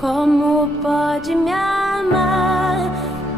Como pode me amar,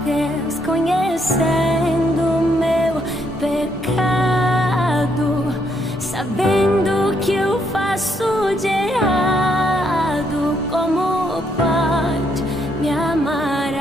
desconhecendo meu pecado, sabendo que eu faço de errado? Como pode me amar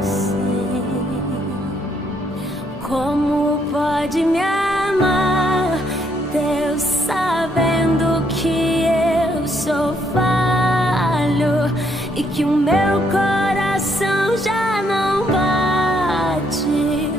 assim? Como pode me amar, que o meu coração já não bate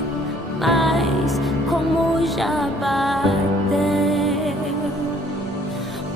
mais como já bateu.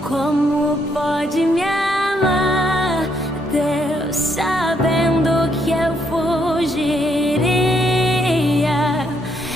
Como pode me amar, Deus sabendo que eu fugiria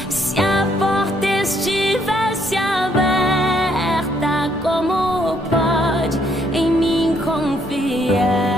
se a porta estivesse aberta? Como pode em mim confiar?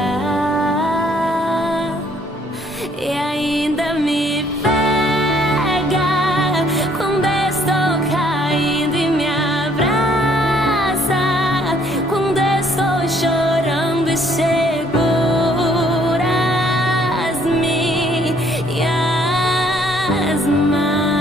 mind.